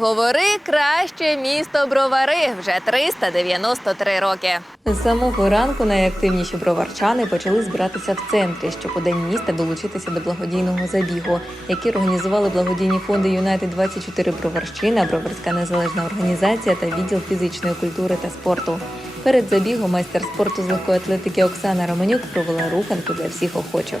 Говори краще місто Бровари вже 393 роки. З самого ранку найактивніші броварчани почали збиратися в центрі, щоб у день міста долучитися до благодійного забігу, який організували благодійні фонди Юнайтед 24 Броварщина, Броварська незалежна організація та відділ фізичної культури та спорту. Перед забігом майстер спорту з легкої атлетики Оксана Романюк провела руханку для всіх охочих.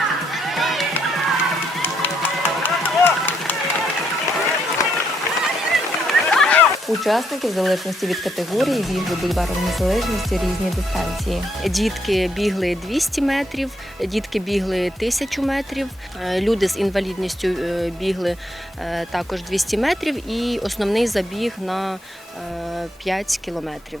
Учасники, в залежності від категорії, бігли бульваром незалежності різні дистанції. Дітки бігли 200 метрів, дітки бігли 1000 метрів, е, люди з інвалідністю е, бігли е, також 200 метрів і основний забіг на е, 5 кілометрів.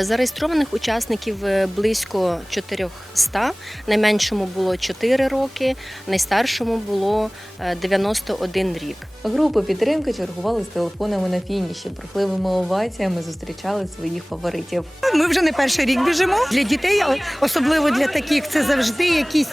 Зареєстрованих учасників близько 400, найменшому було 4 роки, найстаршому було е, 91 рік. Групи підтримки чергували з телефонами на фініші. Бурхливими оваціями зустрічали своїх фаворитів. Ми вже не перший рік біжимо. Для дітей, особливо для таких, це завжди якийсь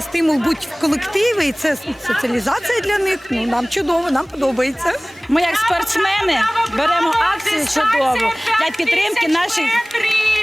стимул бути в колективі, і це соціалізація для них. Ну нам чудово, нам подобається. Ми як спортсмени беремо акцію чудову для підтримки наших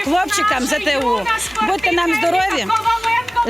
хлопчикам ЗТУ. Будьте нам здорові,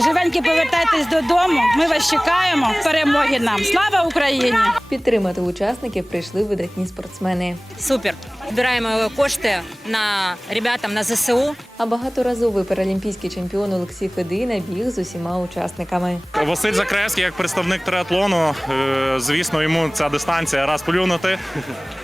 живенькі повертайтесь додому. Ми вас чекаємо. Перемоги нам. Слава Україні! Підтримати учасників прийшли видатні спортсмени. Супер. Збираємо кошти на ребятам на ЗСУ. А багаторазовий паралімпійський чемпіон Олексій Федина біг з усіма учасниками. Василь Закревський, як представник триатлону, е, звісно, йому ця дистанція раз плюнути.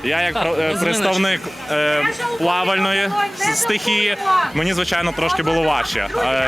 Я як е, представник е, плавальної стихії, мені звичайно трошки було важче.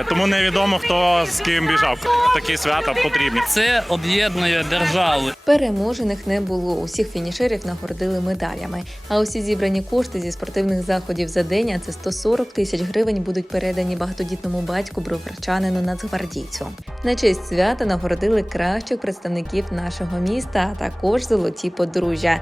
Тому невідомо хто з ким біжав. Такі свята потрібні. Це об'єднує державу. Переможених не було. Усіх фінішерів нагородили медалями. А усі зібрані кошти зі спортивних заходів за день, а це 140 тисяч гривень, будуть передані багатодітному батьку броварчанину нацгвардійцю. На честь свята нагородили кращих представників нашого міста, а також золоті подружжя.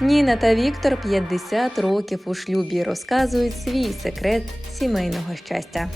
Ніна та Віктор 50 років у шлюбі. Розказують свій секрет сімейного щастя.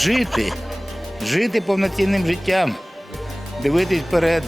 жити, жити повноцінним життям, дивитись вперед,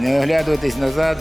не оглядуватись назад,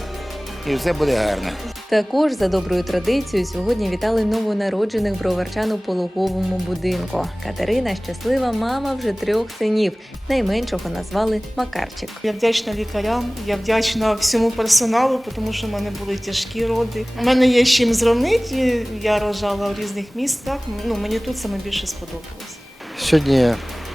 і все буде гарно. Також за доброю традицією сьогодні вітали новонароджених броварчан у пологовому будинку. Катерина щаслива мама вже трьох синів. Найменшого назвали Макарчик. Я вдячна лікарям, я вдячна всьому персоналу, тому що в мене були тяжкі роди. У мене є з чим зрівнити. Я рожала в різних містах. Ну мені тут саме більше сподобалось. Сьогодні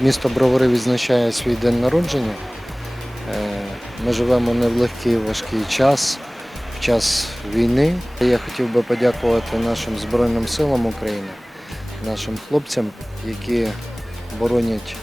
місто Бровари відзначає свій день народження. Е, Ми живемо не в легкий важкий час, час війни. Я хотів би подякувати нашим Збройним силам України, нашим хлопцям, які боронять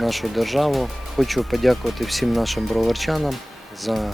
нашу державу. Хочу подякувати всім нашим броварчанам за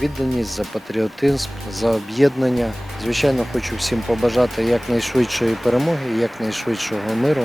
відданість, за патріотизм, за об'єднання. Звичайно, хочу всім побажати якнайшвидшої перемоги, якнайшвидшого миру.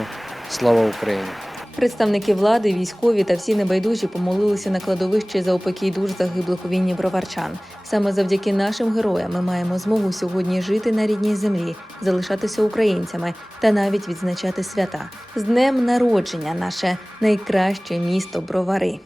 Слава Україні! Представники влади, військові та всі небайдужі помолилися на кладовищі за упокій душ загиблих у війні броварчан. Саме завдяки нашим героям ми маємо змогу сьогодні жити на рідній землі, залишатися українцями та навіть відзначати свята. З днем народження, наше найкраще місто Бровари.